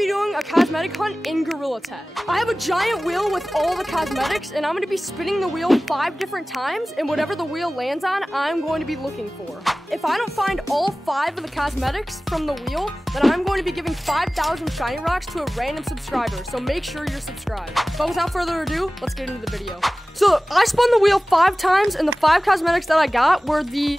be doing a cosmetic hunt in Gorilla Tag. I have a giant wheel with all the cosmetics, and I'm gonna be spinning the wheel five different times, and whatever the wheel lands on, I'm going to be looking for. If I don't find all five of the cosmetics from the wheel, then I'm going to be giving 5,000 shiny rocks to a random subscriber, so make sure you're subscribed. But without further ado, let's get into the video. So I spun the wheel five times, and the five cosmetics that I got were the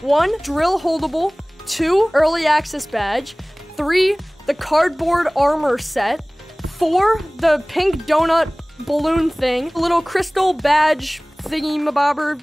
one drill holdable, two early access badge, three the cardboard armor set, four the pink donut balloon thing, a little crystal badge thingy mabobber.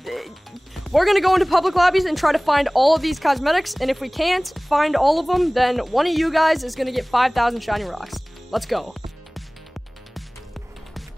We're gonna go into public lobbies and try to find all of these cosmetics, and if we can't find all of them, then one of you guys is gonna get 5,000 shiny rocks. Let's go.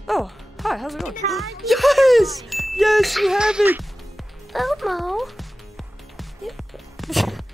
Oh, hi, how's it going? Yes! Yes, you have it! Elmo.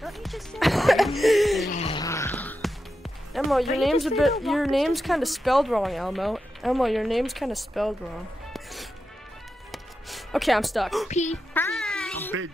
Don't you just say Elmo, your you name's a bit, your name's kind of spelled wrong, Elmo. Elmo, your name's kind of spelled wrong. Okay, I'm stuck. P? Hi. big.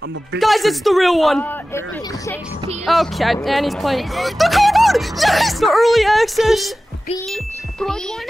I'm a big. Guys, it's the real one! Uh, it's 16. Okay, and he's playing. The cardboard! Yes! The early access! B. B.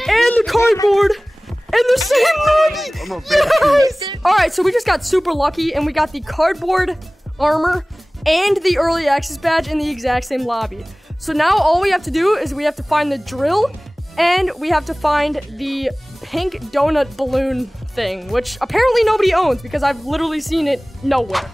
And the cardboard! And the same I'm lobby! Yes! Alright, so we just got super lucky and we got the cardboard armor and the early access badge in the exact same lobby. So now all we have to do is we have to find the drill and we have to find the pink donut balloon thing, which apparently nobody owns because I've literally seen it nowhere.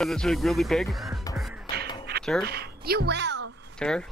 Is this a really big? Sir? You will. Sir?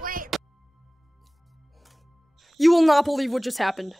Wait. You will not believe what just happened.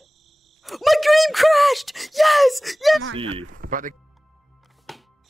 My game crashed! Yes! Yes! See. By the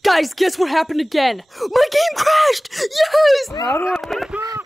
Guys, guess what happened again? My game crashed! Yes! How do I...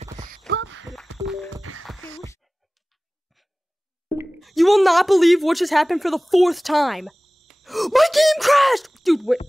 You will not believe what just happened for the fourth time. My game crashed! Dude, wait.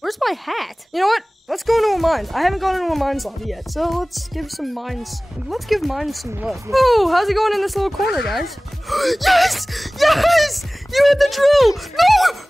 Where's my hat? You know what? Let's go into a mine. I haven't gone into a mines lobby yet, so let's give some mines. Let's give mines some love. Oh, how's it going in this little corner, guys? yes! Yes! You had the drill! No!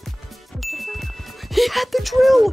He had the drill!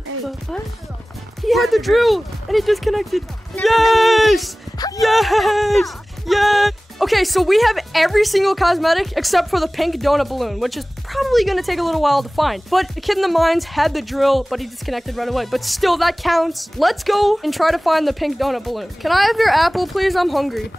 He had the drill! And he disconnected. Yes! Yes! Yes! Okay, so we have every single cosmetic except for the pink donut balloon, which is probably gonna take a little while to find. But the kid in the mines had the drill, but he disconnected right away. But still, that counts. Let's go and try to find the pink donut balloon. Can I have your apple, please? I'm hungry.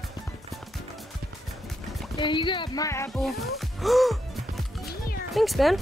Yeah, you got my apple. Thanks, man.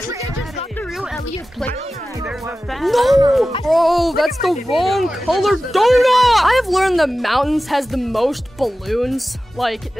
I think I just got the real Elliot plate. No! Bro, that's the wrong color donut! I have learned the mountains has the most balloons, like,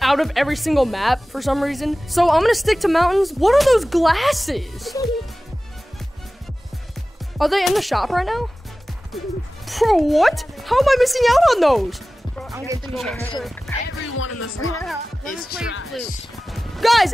out of every single map for some reason. So I'm gonna stick to mountains. What are those glasses? Are they in the shop right now? Bro, what? How am I missing out on those? Everyone in this lot is trash.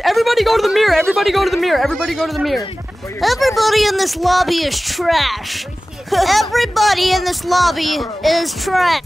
Everybody go to the mirror. Everybody go to the mirror. Everybody go to the mirror. Everybody in this lobby is trash. Everybody in this lobby is trash.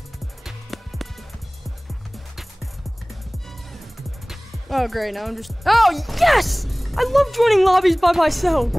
Oh, great. Now I'm just. Oh, yes! I love joining lobbies by myself.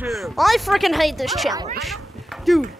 Finish him. I freaking hate this challenge. Dude,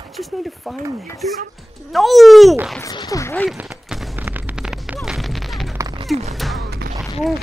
I just need to find this. No! That's not the right. Dude. Oh.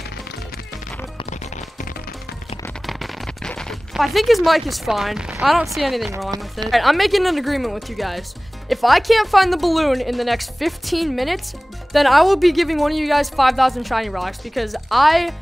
I think his mic is fine. I don't see anything wrong with it. Alright, I'm making an agreement with you guys. If I can't find the balloon in the next 15 minutes, then I will be giving one of you guys 5,000 shiny rocks because I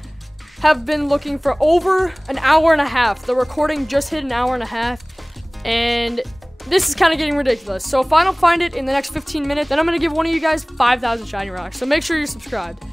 have been looking for over an hour and a half. The recording just hit an hour and a half, and this is kind of getting ridiculous. So if I don't find it in the next 15 minutes, then I'm gonna give one of you guys 5,000 shiny rocks. So make sure you're subscribed.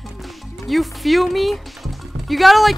You feel me? You gotta like.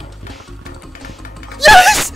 Yes!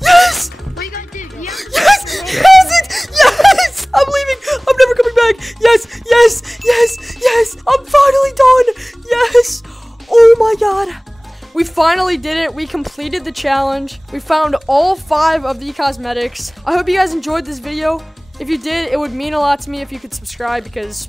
Yes! Yes! Yes! Yes! I'm leaving. I'm never coming back. Yes! Yes! Yes! Yes! I'm finally done. Yes! Oh my god. We finally did it. We completed the challenge. We found all five of the cosmetics. I hope you guys enjoyed this video. If you did, it would mean a lot to me if you could subscribe because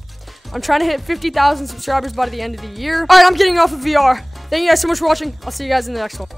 I'm trying to hit 50,000 subscribers by the end of the year. All right, I'm getting off of VR. Thank you guys so much for watching. I'll see you guys in the next one.